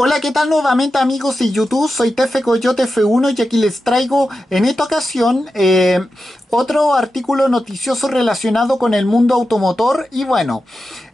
Hola, ¿qué tal nuevamente amigos de YouTube? Soy Tefe Coyote F1 y aquí les traigo en esta ocasión eh, otro artículo noticioso relacionado con el mundo automotor y bueno,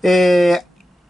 eh,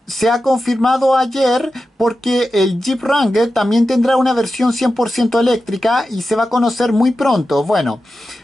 se ha confirmado ayer porque el Jeep Wrangler también tendrá una versión 100% eléctrica y se va a conocer muy pronto. Bueno,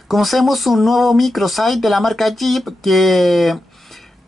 conocemos un nuevo microsite de la marca Jeep que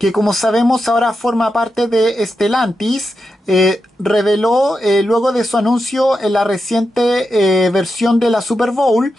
que como sabemos ahora forma parte de Stellantis, eh, reveló eh, luego de su anuncio en la reciente eh, versión de la Super Bowl,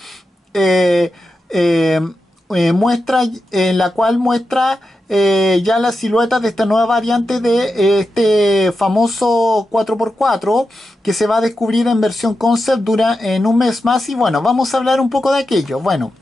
muestra, en la cual muestra ya la silueta de esta nueva variante de este famoso 4x4 que se va a descubrir en versión concept dura en un mes más y bueno, vamos a hablar un poco de aquello. Bueno.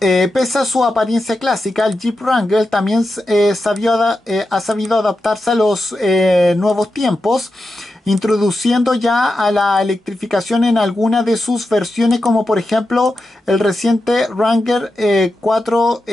Eh, pese a su apariencia clásica, el Jeep Wrangler también eh, eh, ha sabido adaptarse a los nuevos tiempos, introduciendo ya a la electrificación en algunas de sus versiones, como por ejemplo el reciente Wrangler 4,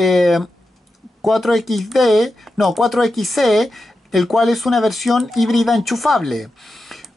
4XD, no 4XC, el cual es una versión híbrida enchufable.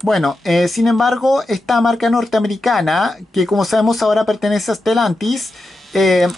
Bueno, sin embargo, esta marca norteamericana, que como sabemos ahora pertenece a Stellantis, eh,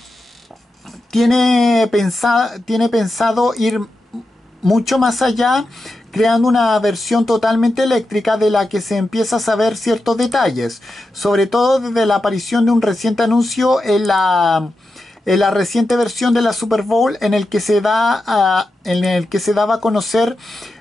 tiene, tiene pensado ir mucho más allá, creando una versión totalmente eléctrica de la que se empieza a saber ciertos detalles, sobre todo desde la aparición de un reciente anuncio en la, en la reciente versión de la Super Bowl en el que se da en el que se daba a conocer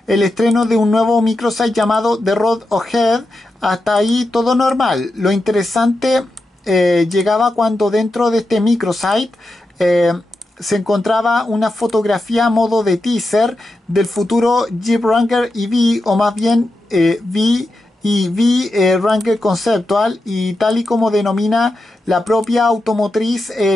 el estreno de un nuevo microsite llamado The Road Ahead. Hasta ahí todo normal. Lo interesante eh, llegaba cuando dentro de este microsite eh, se encontraba una fotografía a modo de teaser del futuro Jeep Wrangler EV o más bien eh, V y eh, Wrangler Conceptual y tal y como denomina la propia automotriz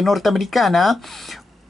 norteamericana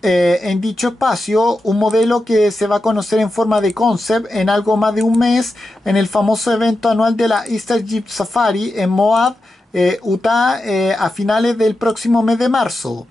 en dicho espacio un modelo que se va a conocer en forma de concept en algo más de un mes en el famoso evento anual de la Easter Jeep Safari en Moab eh, Utah eh, a finales del próximo mes de marzo.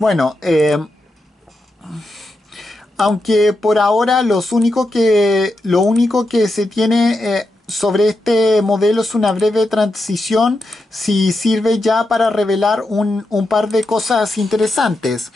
Bueno, eh, aunque por ahora los único que, lo único que se tiene sobre este modelo es una breve transición si sirve ya para revelar un, un, par de cosas interesantes.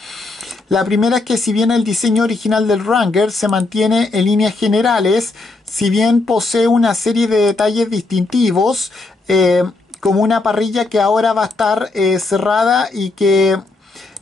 La primera es que si bien el diseño original del Wrangler se mantiene en líneas generales, si bien posee una serie de detalles distintivos, como una parrilla que ahora va a estar eh, cerrada y que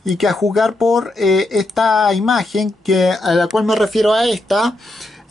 y que a jugar por eh, esta imagen que a la cual me refiero a esta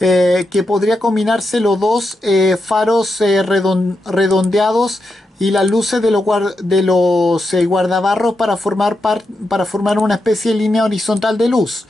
eh, que podría combinarse los dos faros redondeados y las luces de los, de los guardabarros para formar, para formar una especie de línea horizontal de luz.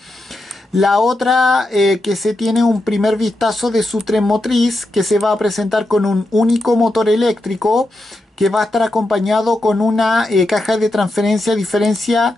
La otra que se tiene un primer vistazo de su tren motriz que se va a presentar con un único motor eléctrico que va a estar acompañado con una eh, caja de transferencia, diferencia,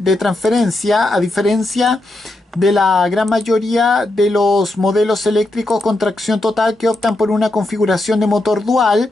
de transferencia a diferencia de la gran mayoría de los modelos eléctricos con tracción total que optan por una configuración de motor dual.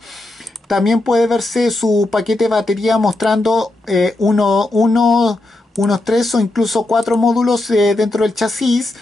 También puede verse su paquete de batería mostrando eh, uno, unos tres o incluso cuatro módulos eh, dentro del chasis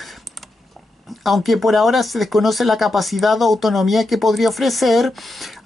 aunque por ahora se desconoce la capacidad o autonomía que podría ofrecer,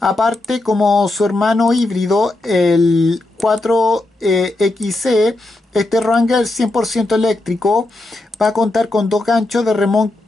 aparte como su hermano híbrido, el 4XC, este Wrangler 100% eléctrico va a contar con dos ganchos de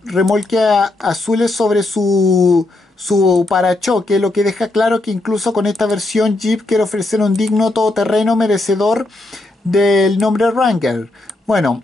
remolque azules sobre su, su parachoque, lo que deja claro que incluso con esta versión Jeep quiere ofrecer un digno todoterreno merecedor del nombre Wrangler. Bueno,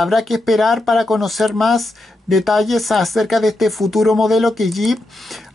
habrá que esperar para conocer más detalles acerca de este futuro modelo que Jeep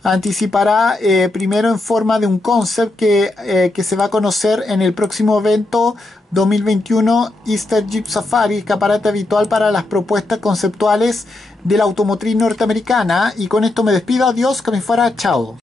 anticipará eh, primero en forma de un concept que, eh, que, se va a conocer en el próximo evento 2021 Easter Jeep Safari, escaparate habitual para las propuestas conceptuales de la automotriz norteamericana. Y con esto me despido, adiós, que me fuera, chao.